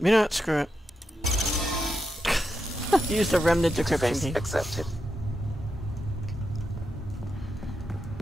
You know what? Screw it. Use the remnant decryption Space key. accepted.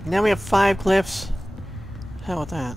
Now we have five glyphs. How about that.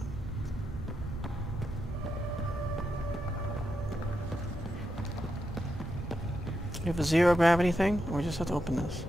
We have a zero gravity thing, or we just have to open this?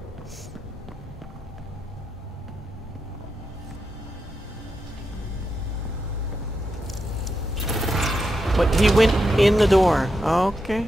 But he went in the door. Okay.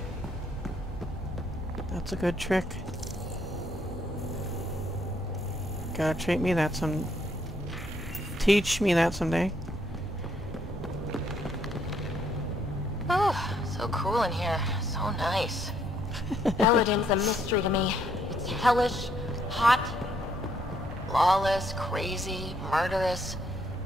That's a good trick. Gotta treat me that some... Teach me that someday. Oh, so cool in here. So nice. Elaaden's a mystery to me. It's hellish, hot. Lawless, crazy, murderous.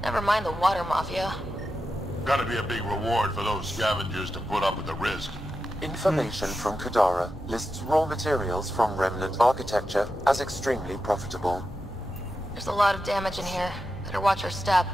Never mind the water mafia. Gotta be a big reward for those scavengers to put up with the risk. Information from Kadara lists raw materials from remnant architecture as extremely profitable. There's a lot of damage in here. Better watch our step.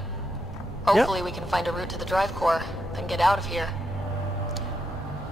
Hopefully we can find a route to the drive core, then get out of here.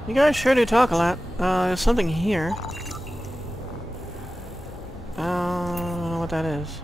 You guys sure do talk a lot. Uh, there's something here. Uh, I don't know what that is.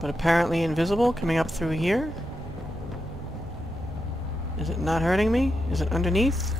But apparently invisible, coming up through here. Is it not hurting me? Is it underneath?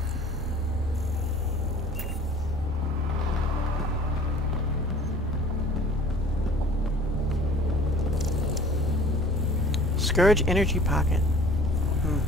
Scourge Energy Pocket. Hmm.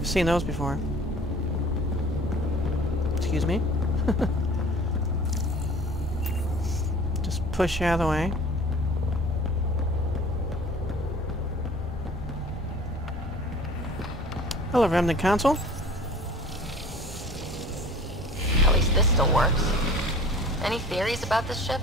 I've seen those before. Excuse me. Just push out of the way. Hello, Remnant Console. At least this still works. Any theories about this ship?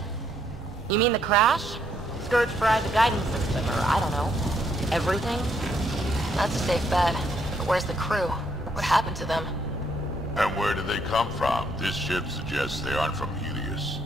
You mean the crash? Scourge fried the guidance system, or I don't know. Everything? That's a safe bet. But where's the crew? What happened to them? And where did they come from? This ship suggests they aren't from Heleus.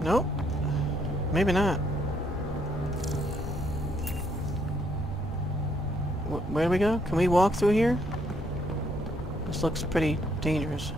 Nope. Maybe not. Where do we go? Can we walk through here? This looks pretty dangerous.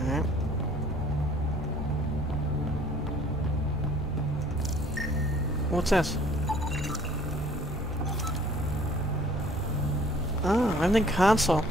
Alright. What's this? Oh, I'm in console.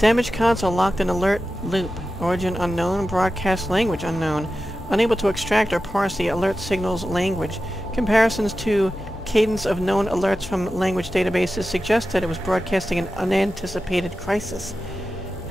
Damaged console locked in alert loop. Origin unknown, broadcast language unknown. Unable to extract or parse the alert signal's language. Comparisons to cadence of known alerts from language databases suggest that it was broadcasting an unanticipated crisis.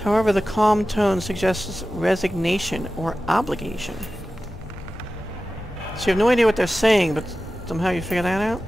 However, the calm tone suggests resignation or obligation. So you have no idea what they're saying, but somehow you figure that out?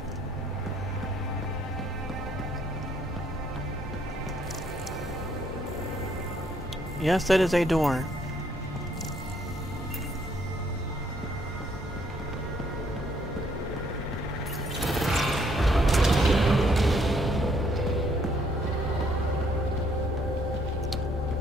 Yes, that is a door.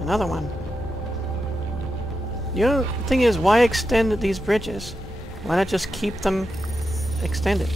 Another one. You know, The thing is, why extend these bridges? Why not just keep them extended?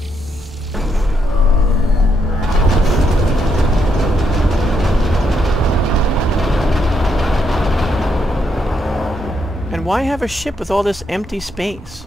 And why have a ship with all this empty space?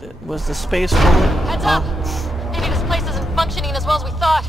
Th- Was the space full? Heads up! Uh, Maybe this place isn't functioning as well as we thought.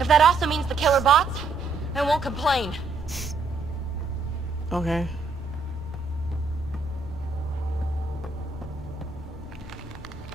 If that also means the killer bots, I won't complain. Okay.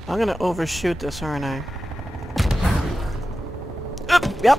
I'm gonna overshoot this, aren't I? Up, yep.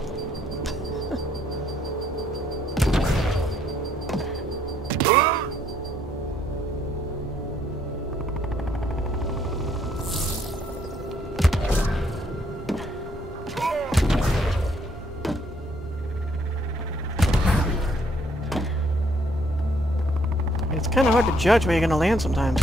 It's kind of hard to judge where you're gonna land sometimes.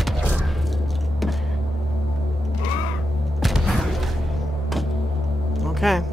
Okay.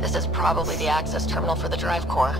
This is probably the access terminal for the drive core.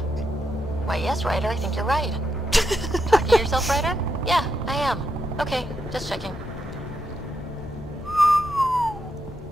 Why, yes, Ryder, I think you're right. Talking to yourself, Ryder? Yeah, I am. Okay, just checking.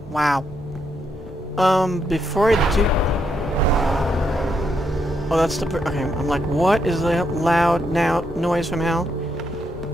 Wow. Um, before I do... Oh, that's the... Okay, I'm like, what is the loud now noise from hell?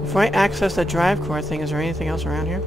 Before I access that drive core thing, is there anything else around here?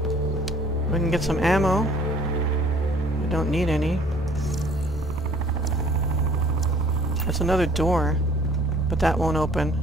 We can get some ammo. I don't need any. That's another door, but that won't open.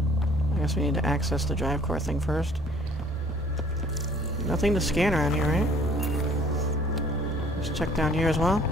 I guess we need to access the drive core thing first. Nothing to scan around here, right? Let's check down here as well.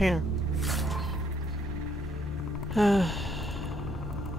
Container. Uh,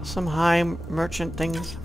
some high merchant things.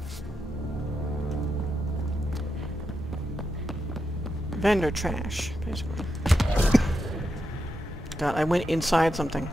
Vendor trash, basically. God, I went inside something.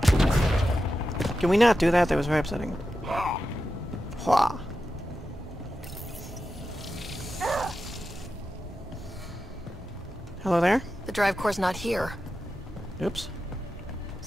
Can we not do that? That was very upsetting. Hua. Hello there? The drive core's not here. Oops.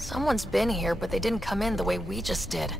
Someone's been here, but they didn't come in the way we just did.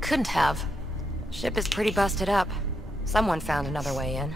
Couldn't have. Ship is pretty busted up. Someone found another way in.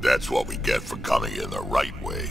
That's what we get for coming in the right way.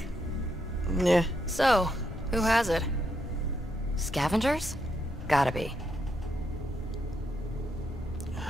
Yeah. So, who has it? Scavengers? Gotta be.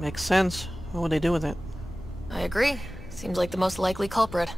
Makes sense. What would they do with it? I agree. Seems like the most likely culprit.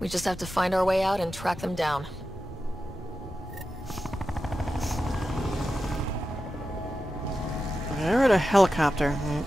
We just have to find our way out and track them down. I heard a helicopter. Right.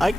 I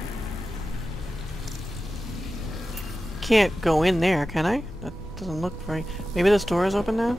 can't go in there, can I? That doesn't look very... Maybe this door is open now?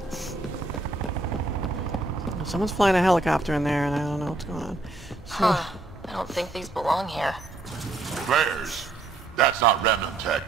Someone's flying a helicopter in there and I don't know what's going on. So, Huh. I don't think these belong here. Flares! That's not remnant tech.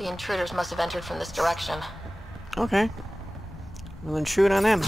The intruders must have entered from this direction. okay. We'll intrude on them.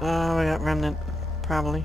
Oh, we got remnant, probably.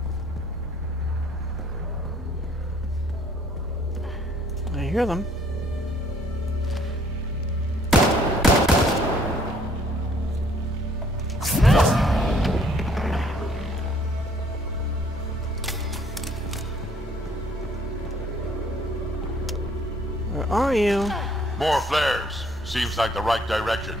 The right direction.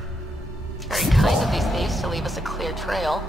Very kind of these thieves to leave us a clear trail.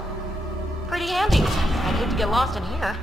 Pretty handy. I'd hate to get lost in here.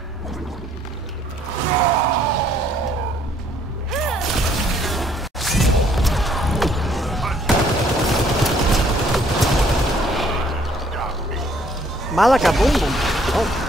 Malaka boom boom. Oh,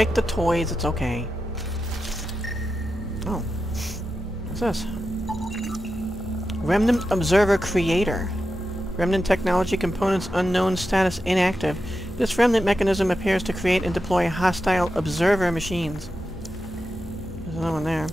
break the toys. It's okay. Oh, what's this? Remnant Observer Creator. Remnant technology components unknown status inactive. This remnant mechanism appears to create and deploy hostile observer machines. There's another one there.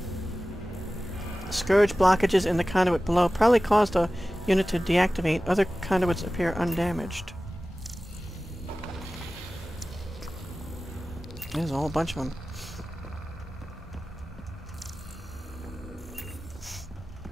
Scourge blockages in the conduit below probably caused a unit to deactivate. Other conduits appear undamaged. There's a whole bunch of them.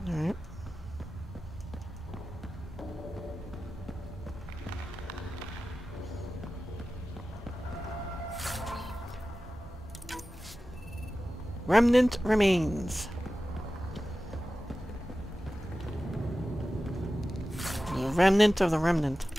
Alright. Remnant remains. The remnant of the remnant.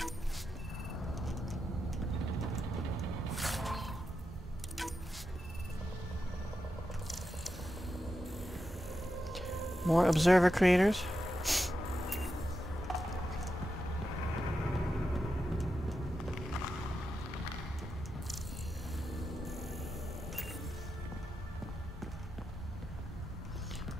Observer creators.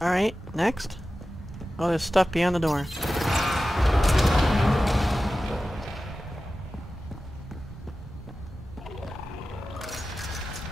Alright, next. Oh, there's stuff beyond the door.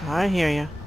I hear you.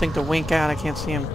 Thing to wink out, I can't see him.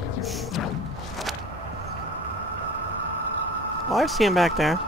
Oh, I see him back there.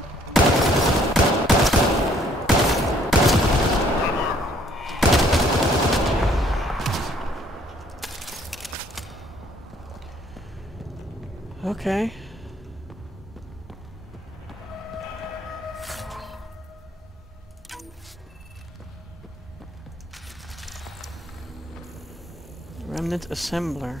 Assembler.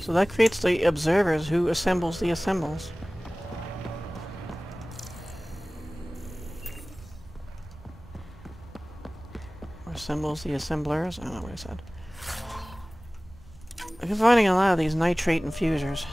So that creates the observers who assembles the assembles. Assembles the assemblers? I don't know what I said. I'm finding a lot of these nitrate infusers.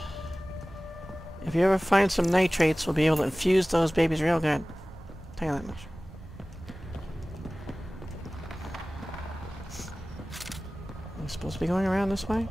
If you ever find some nitrates, we'll be able to infuse those babies real good. Tell you that much. Am I supposed to be going around this way?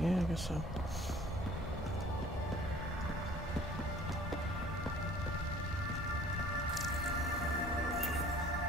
Yeah, I guess so.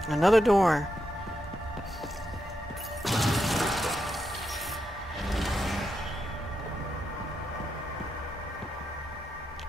Another door.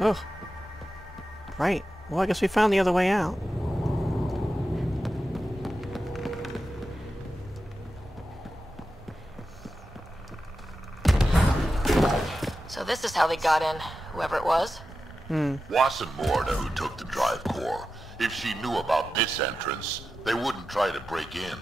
Oh. Right. Well, I guess we found the other way out. So this is how they got in, whoever it was. Hmm. Wasn't Morda who took the drive core. If she knew about this entrance, they wouldn't try to break in.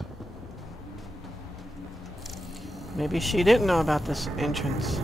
Maybe she didn't know about this entrance.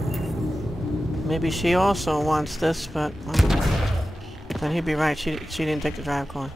Maybe she also wants this, but... Um, well, then he'd be right, she, she didn't take the drive core.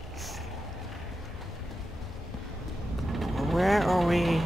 Where are we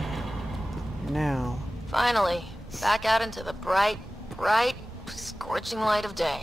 now? Finally, back out into the bright, bright, scorching light of day.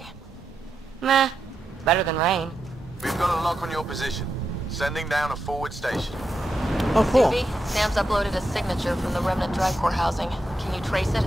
Meh. Better than rain. We've got a lock on your position. Sending down a forward station. Oh, cool. Suvi, Sam's uploaded a signature from the remnant drive core housing. Can you trace it?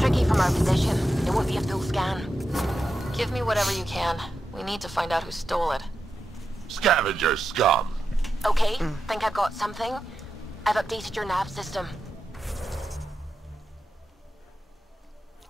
Tricky from our position. It won't be a full scan. Give me whatever you can. We need to find out who stole it. Scavenger scum. Okay, think I've got something. I've updated your nav system.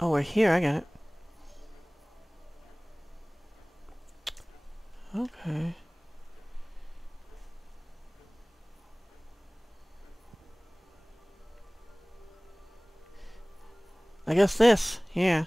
Oh, we're here, I got it. Okay. I guess this, yeah.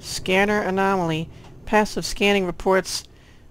Scanner anomaly. Passive scanning reports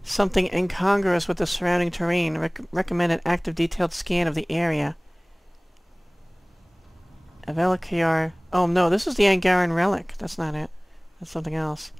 something incongruous with the surrounding terrain. Rec recommend an active detailed scan of the area. Avelikiar. Oh no, this is the Angaran relic. That's not it. That's something else.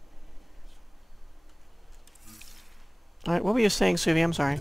Alright, what were you saying, Suvi? I'm sorry.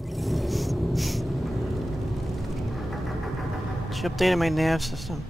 She updated my nav system.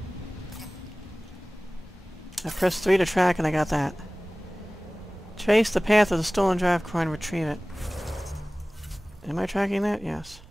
I pressed 3 to track and I got that. Trace the path of the stolen drive core and retrieve it. Am I tracking that? Yes.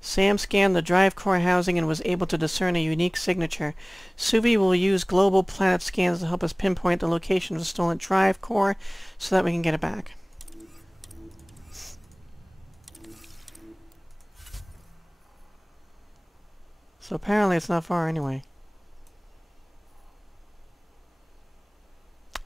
Sam scanned the drive core housing and was able to discern a unique signature. Suvi will use global planet scans to help us pinpoint the location of the stolen drive core so that we can get it back. So apparently it's not far anyway.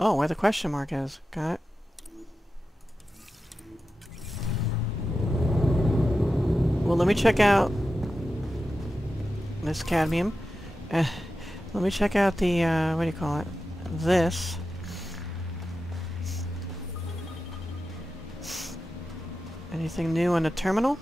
Oh, where the question mark is. Got it. Well, let me check out this cadmium. Uh, let me check out the, uh, what do you call it? This. Anything new on the terminal?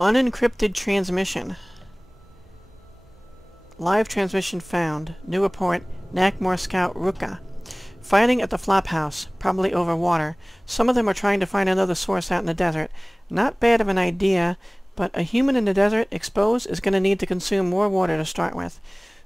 Unencrypted transmission. Live transmission found. New report, Nakmor Scout Ruka. Fighting at the flop house, probably over water. Some of them are trying to find another source out in the desert. Not bad of an idea, but a human in the desert, exposed, is going to need to consume more water to start with.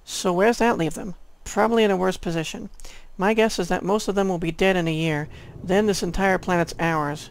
So where's that leave them? Probably in a worse position. My guess is that most of them will be dead in a year. Then this entire planet's ours.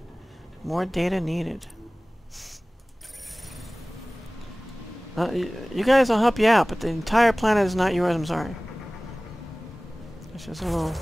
More data needed. Uh, you guys will help you out, but the entire planet is not yours, I'm sorry. It's just a little...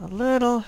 A little...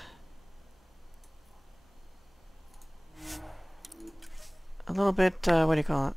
A little bit, uh, what do you call it?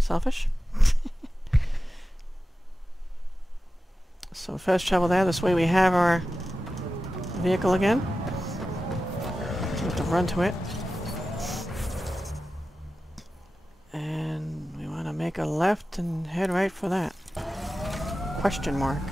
Selfish? so fast travel there, this way we have our vehicle again. So we have to run to it. And we want to make a left and head right for that. Question mark.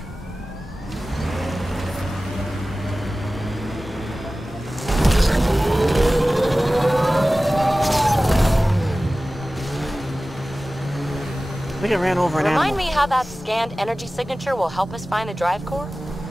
I think I ran over an Remind animal. me how that scanned energy signature will help us find the drive core?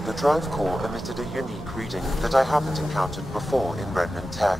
The drive core emitted a unique reading that I haven't encountered before in Remnant tech.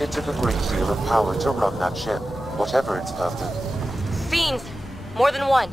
It took a great deal of power to run that ship, whatever its purpose. Fiends! More than one.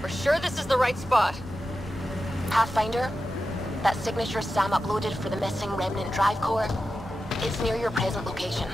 We're sure this is the right spot. Pathfinder, that signature Sam uploaded for the missing remnant drive core, it's near your present location.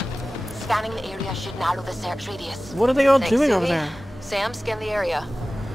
Scanning the area should narrow the search radius. What are they all Thanks, doing over there? Sam, scan the area.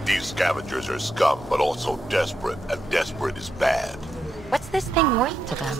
These scavengers are scum, but also desperate, and desperate is bad. What's this thing worth to them?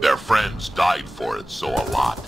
Their friends died for it, so a lot.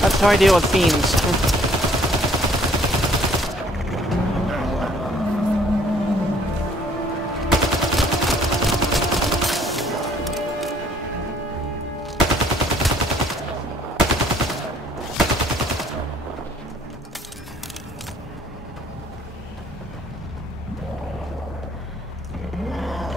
That's how I deal with fiends.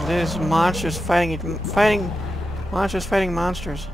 There's monsters fighting, fighting, monsters fighting monsters.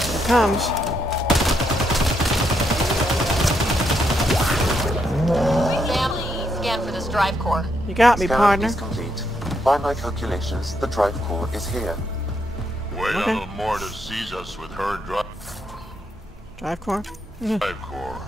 Here it comes. Sam, scan for this drive core. You got me, Scan partner. is complete. By my calculations, the drive core is here. Wait Okay. until Morda sees us with her drive Drive core. Mm. drive core.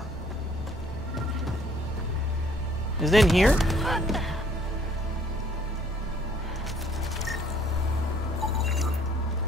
Is it in here?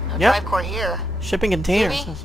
No Yep. drive core here. Shipping containers. Suvi?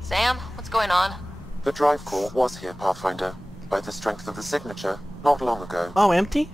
Sam, what's going on? The drive core was here, Pathfinder, by the strength of the signature, not long ago. Oh, empty?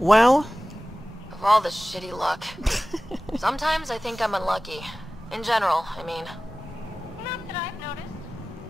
Well, Of all the shitty luck. Sometimes I think I'm unlucky. In general, I mean. Not that I've noticed.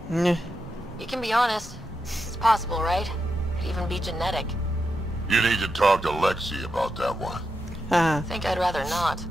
meh. You can be honest. It's possible, right? Could even be genetic. You need to talk to Lexi about that one. Ah. i Think I'd rather not.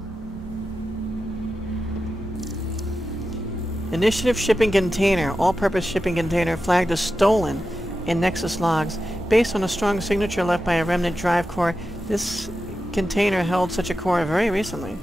Initiative shipping container, all-purpose shipping container flagged as stolen in Nexus logs. Based on a strong signature left by a remnant drive core, this container held such a core very recently.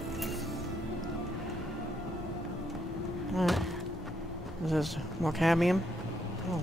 This is more cadmium. Oh.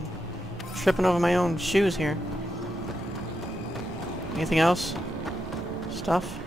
Tripping over my own shoes here. Anything else? Stuff?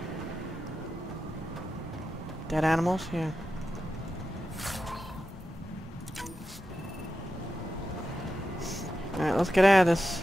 Dead animals? Yeah. Let's get out of this.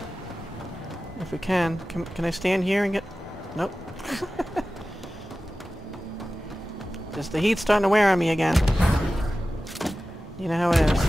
If we can. Can, can I stand here and get... Nope. Just the heat's starting to wear on me again. You know how it is.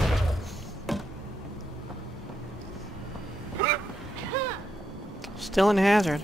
Still in hazard.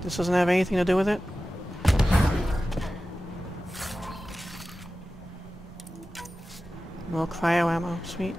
This doesn't have anything to do with it? Cryo ammo. Sweet.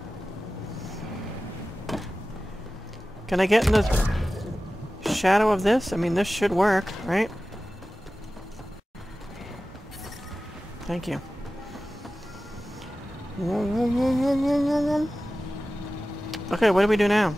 Can I get in the shadow of this? I mean, this should work, right? Thank you. Okay, what do we do now?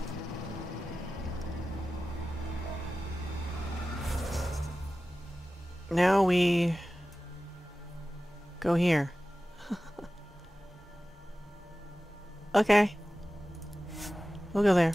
Now we go here. Okay. We'll go there.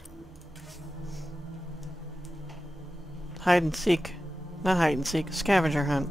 Hide and seek. Not hide and seek, scavenger hunt.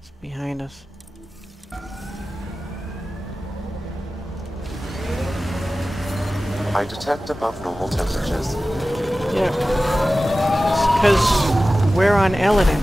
It's behind us. I detect above normal temperatures. Because we're on Elaaden.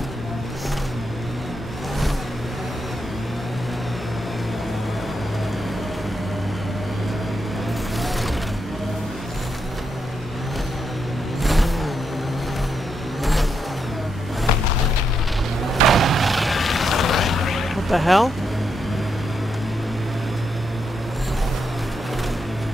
What the hell?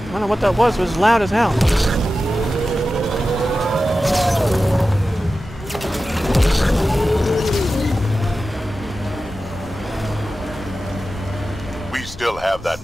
I don't know what that was. It was loud as hell.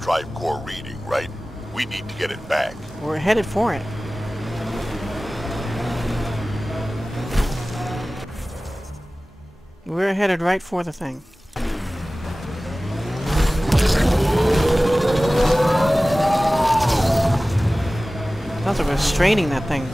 Have drive core reading, right? We need to get it back. We're headed for it. We're headed right for the thing. Sounds like we're straining that thing.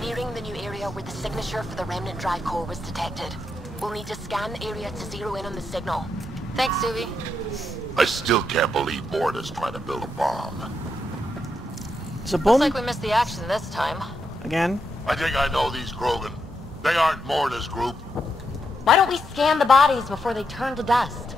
Nearing the new area where the signature for the remnant drive core was detected. We'll need to scan the area to zero in on the signal. Thanks, Suvi. I still can't believe Morda's trying to build a bomb. Is a Looks like we missed the action this time. again? I think I know these Krogan. They aren't Morda's group. Why don't we scan the bodies before they turn to dust?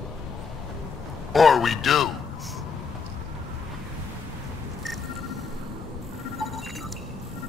Or we do.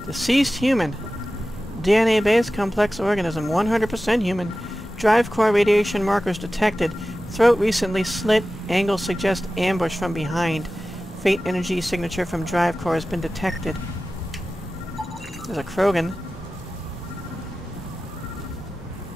Deceased human. DNA-based complex organism. 100% human. Drive core radiation markers detected. Throat recently slit. Angle suggests ambush from behind. Fate energy signature from drive core has been detected. There's a Krogan.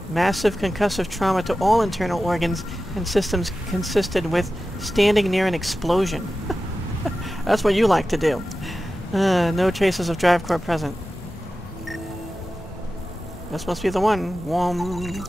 Massive concussive trauma to all internal organs and systems consisted with standing near an explosion. That's what you like to do. Uh, no traces of drive core present. This must be the one. Wom.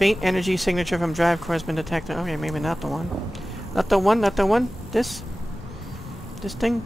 Faint energy signature from drive core has been detected. Oh, okay, maybe not the one. Not the one, not the one. This? This thing?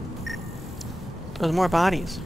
There's more bodies.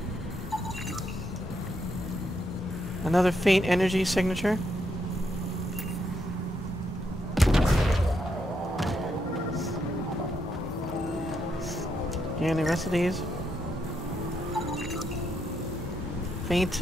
Another faint energy signature. And the rest of these. Faint.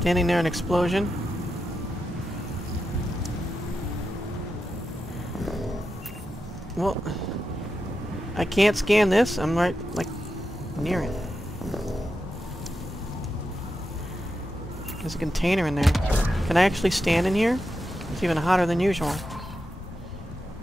Standing near an explosion. Well, I can't scan this. I'm right, like, near it. There's a container in there. Can I actually stand in here? It's even hotter than usual.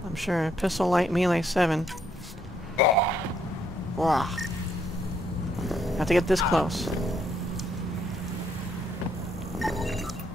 I'm sure. Pistol light melee 7. Wah. Have to get this close.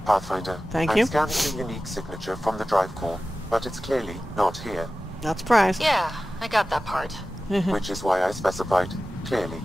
Pathfinder, Thank I'm you. scanning the unique signature from the drive core, but it's clearly not here, Not surprised. Yeah, I got that part. which is why I specified clearly.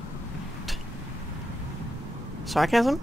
Sarcasm?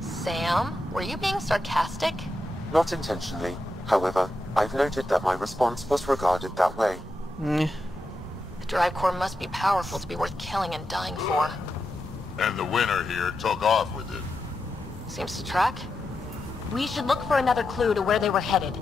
Sam, were you being sarcastic? Not intentionally, however, I've noted that my response was regarded that way. Mm. The drive core must be powerful to be worth killing and dying for. And the winner here took off with it. Seems to track. We should look for another clue to where they were headed.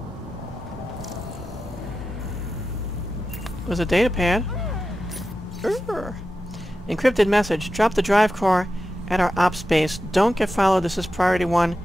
It was a data pad. Urgh. Encrypted message. Drop the drive core at our ops base. Don't get followed. This is priority one.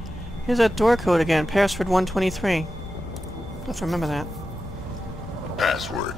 Here's that door code again. Password 123. Let's remember that. Password.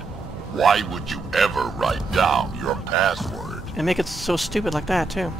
Why would you ever write down your password? And make it so stupid like that, too.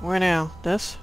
Where now? This?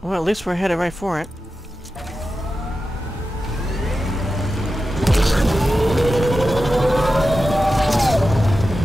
Well, at least we're headed right for it.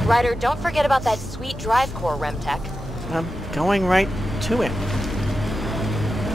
Ryder, don't forget about that sweet drive core, Remtech. I'm going right to it.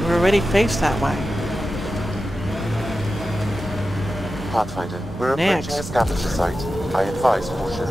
We're already faced that way. Pathfinder, we're Next. approaching a scavenger site. I advise caution.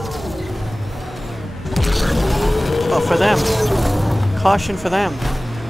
Oh, for them. Caution for them.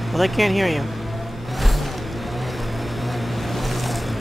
Well, they can't hear you.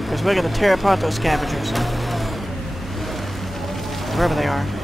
Because we're gonna tear apart those scavengers. Wherever they are.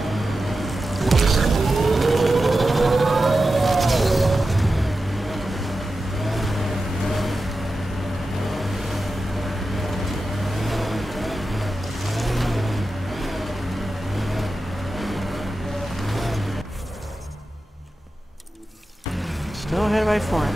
Headed right for it.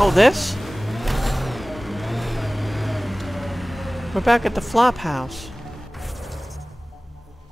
Oh, this? We're back at the flop house.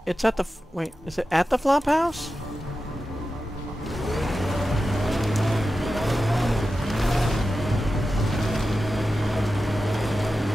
It's at the wait, is it at the flop house?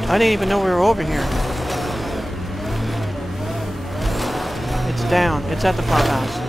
I didn't even know we were over here. It's down. It's at the flop house.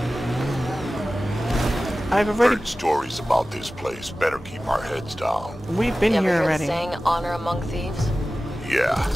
I've already... Heard stories about this place. Better keep our heads down. We've been You here already. saying, honor among thieves? Yeah,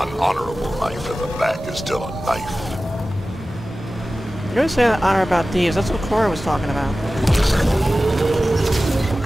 an honorable knife in the back is still a knife. You're gonna say that honor about thieves. That's what Cora was talking about.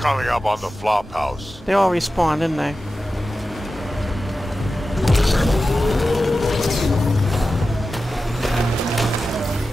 Coming up on the flop house. They all respawned, didn't they?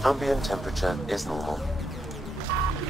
Ambient temperature is normal.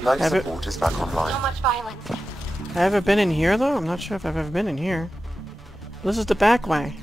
Life Have it- support is back online. So much violence. Have I ever been in here, though? I'm not sure if I've ever been in here. This is the back way.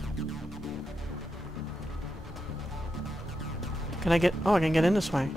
Can I get... Oh, I can get in this way.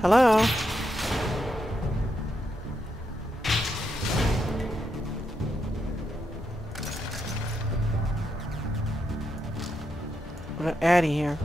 Hello? We got adhi here.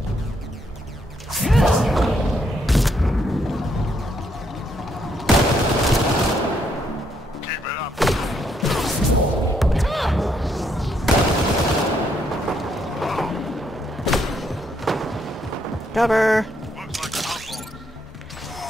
Cover! Looks like outlaws.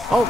Oh!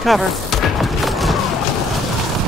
Cover.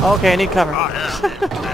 Okay, I need cover.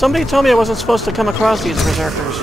Somebody told me I wasn't supposed to come across these berserkers.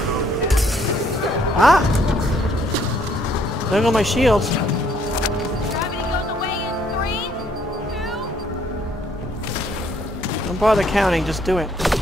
Ah! There go my shields. Don't bother counting, just do it. That's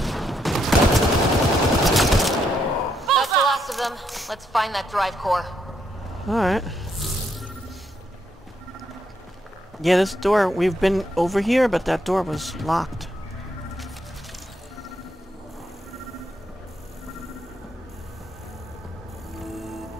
the last of them. Let's find that drive core. Alright. Yeah, this door, we've been over here, but that door was locked.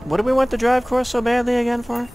What do we want the drive core so badly again for?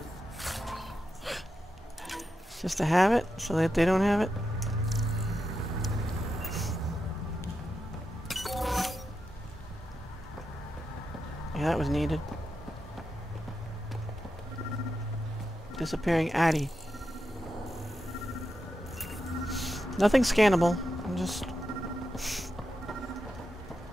Just to have it, so that they don't have it? Yeah, that was needed. Disappearing adhi. Nothing scannable. I'm just...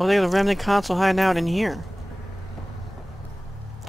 Oh, they have a remnant console hiding out in here.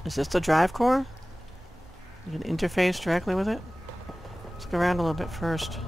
Is this the drive core? You can interface directly with it? Let's go around a little bit first.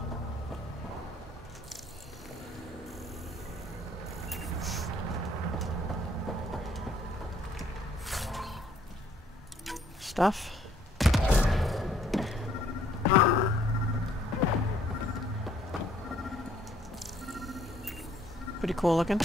Stuff. Pretty cool looking.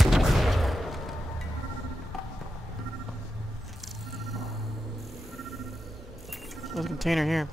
There's a container here.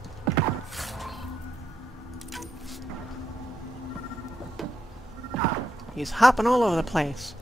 He's hopping all over the place.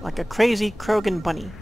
Like a crazy Krogan bunny.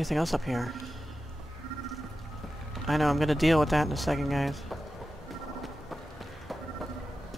Anything else up here? I know, I'm gonna deal with that in a second, guys.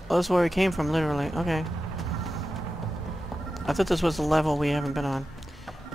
Oh, this is where we came from, literally. Okay. I thought this was the level we haven't been on.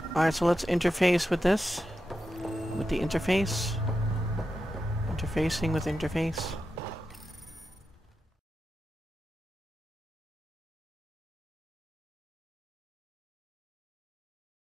Alright, so let's interface with this. With the interface. Interfacing with interface.